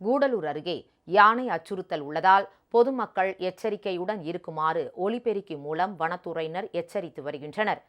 கூடலூர் அருகே யானை அச்சுறுத்தல் உள்ளதால் பொதுமக்கள் எச்சரிக்கையுடன் இருக்குமாறு ஒலிபெருக்கி மூலம் வனத்துறையினர் எச்சரித்து வருகின்றனர்.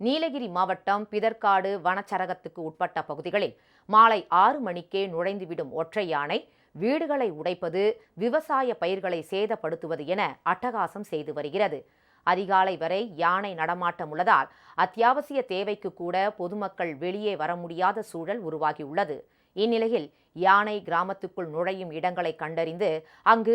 நீலகிரி மாவட்டம் பிதற்காடு வனச்சரகத்துக்கு உட்பட்ட பகுதிகளில் மாலை ஆறு மணிக்கே நுழைந்துவிடும் ஒற்றை யானை வீடுகளை உடைப்பது விவசாய பயிர்களை சேதப்படுத்துவது என அட்டகாசம் செய்து வருகிறது. அதிகாலை வரை யானை நடமாட்டம் உள்ளதால் அத்தியாவசிய தேவைக்கு கூட பொதுமக்கள் வெளியே வர முடியாத சூழல் உருவாகியுள்ளது. இந்நிலையில் யானை கிராமத்துக்குள் நுழையும் இடங்களை கண்டறிந்து அங்கு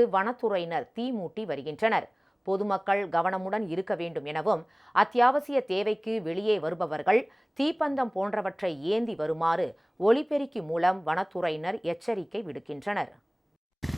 வனத்துறையினர் தீ மூட்டி வருகின்றனர். பொதுமக்கள் கவனமுடன் இருக்க வேண்டும் எனவும் அத்தியாவசிய தேவைக்கு வெளியே வருபவர்கள் தீப்பந்தம் போன்றவற்றை ஏந்தி வருமாறு ஒலிபெருக்கி மூலம் வனத்துறையினர் எச்சரிக்கை விடுக்கின்றனர்.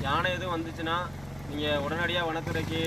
யானை எதுவும் வந்துச்சுன்னா நீங்கள் உடனடியாக வனத்துறைக்கு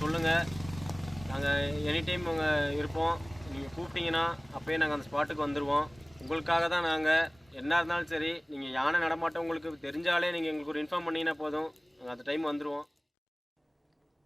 சொல்லுங்கள் நாங்கள் எனி டைம் அங்கே இருப்போம். நீங்கள் கூப்பிட்டீங்கன்னா அப்போயே நாங்கள் அந்த ஸ்பாட்டுக்கு வந்துடுவோம் உங்களுக்காக தான் நாங்கள் என்ன இருந்தாலும் சரி நீங்கள் யானை நடமாட்டம் உங்களுக்கு தெரிஞ்சாலே நீங்கள் எங்களுக்கு ஒரு இன்ஃபார்ம் பண்ணீங்கன்னா போதும். நாங்கள் அந்த டைம் வந்துடுவோம்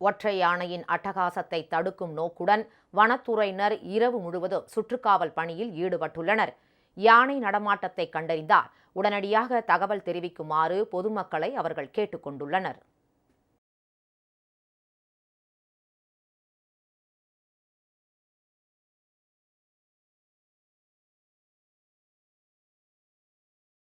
ஒற்றை யானையின் அட்டகாசத்தை தடுக்கும் நோக்குடன் வனத்துறையினர் இரவு முழுவதும் சுற்றுக்காவல் பணியில் ஈடுபட்டுள்ளனர். யானை நடமாட்டத்தை கண்டறிந்தால் உடனடியாக தகவல் தெரிவிக்குமாறு பொதுமக்களை அவர்கள் கேட்டுக்கொண்டுள்ளனர்.